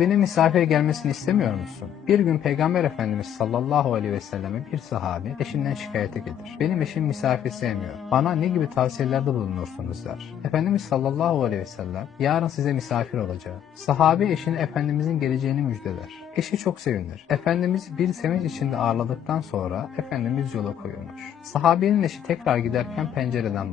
Benim misafir gelmesini istemiyor musun? Bir gün Peygamber Efendimiz sallallahu aleyhi ve selleme bir sahabi eşinden şikayete gelir. Benim eşim misafir sevmiyor. Bana ne gibi tavsiyelerde bulunursunuz der. Efendimiz sallallahu aleyhi ve sellem yarın size misafir olacak. Sahabi eşine Efendimizin geleceğini müjdeler. Eşi çok sevinir. Efendimiz bir sevinç içinde ağırladıktan sonra Efendimiz yola koyulmuş. Sahabinin eşi tekrar giderken pencereden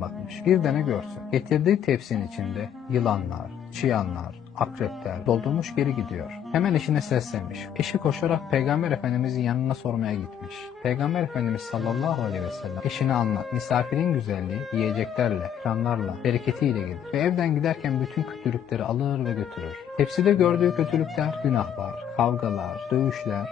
bakmış. Bir de ne görsün? Getirdiği tepsinin içinde yılanlar, çıyanlar, akrepler doldurmuş geri gidiyor. Hemen eşine seslenmiş. Eşi koşarak Peygamber Efendimizin yanına sormaya gitmiş. Peygamber Efendimiz sallallahu aleyhi ve sellem eşine anlat. Misafirin güzelliği yiyeceklerle, ikramlarla, bereketiyle gelir. Ve evden giderken bütün kötülükleri alır ve götürür. Tepside gördüğü kötülükler, günahlar, kavgalar, dövüşler,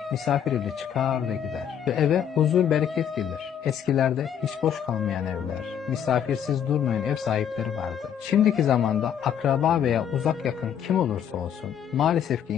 misafir ile çıkar ve gider. Ve eve huzur bereket gelir. Eskilerde hiç boş kalmayan evler, misafirsiz durmayan ev sahipleri vardı. Şimdiki zamanda akraba veya uzak yakın kim olursa olsun maalesef ki insan